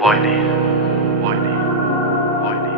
Whiny, whiny, whiny.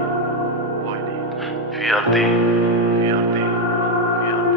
VRD, VRD, VRD,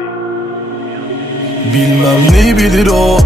VRD. Bilmem ne bilir o.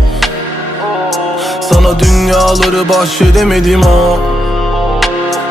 Sana dünyaları bahşedemedim o.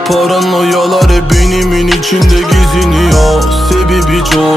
Paranoyalar benimin içinde geziniyor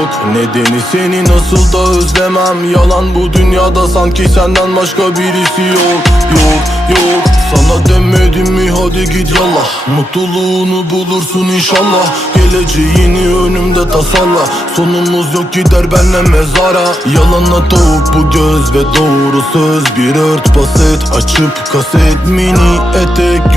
Çok Nedeni seni nasıl da özlemem. Yalan bu dünyada sanki senden başka birisi yok. Yok yok. Sana demedim mi? Hadi git yallah Mutluluğunu bulursun inşallah. Geleceğini önümde tasarla. Sonumuz yok gider benle mezara. Yalana tavuk bu göz ve doğru söz. Bir ört basit açıp kaset. Mini etek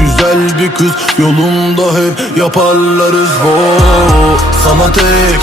güzel bir kız. Yolumda hep yaparlarız. Wo Sana tek,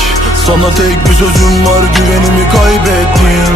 sana tek bir sözüm var Güvenimi kaybettim.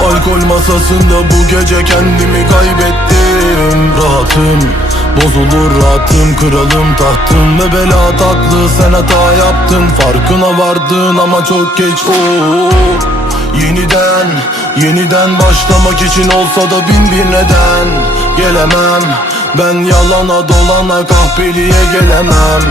Alkol masasında bu gece kendimi kaybettim. Rahatım Bozulur rahatım kralım tahtım Ve bela tatlı sen hata yaptın. Farkına vardın ama çok geç Oo, Yeniden, yeniden başlamak için olsa da bin bir neden. Gelemem, ben yalana dolana kahpeliğe gelemem.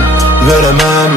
Veremem,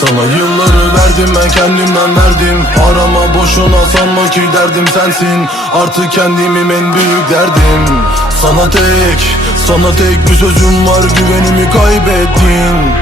sana yılları verdim ben kendimden verdim. Arama boşuna sanma ki derdim sensin. Artık kendimim en büyük derdim. Sana tek, sana tek bir sözüm var güvenimi kaybettin.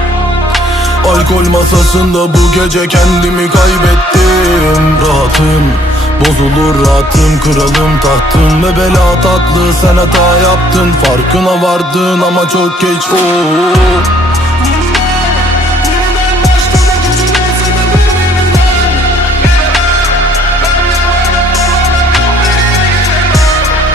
Alkol masasında bu gece kendimi kaybettim. Rahatım Bozulur rahatım kralım tahtım. Ve bela tatlı sen hata yaptın Farkına vardın ama çok geç. Oo.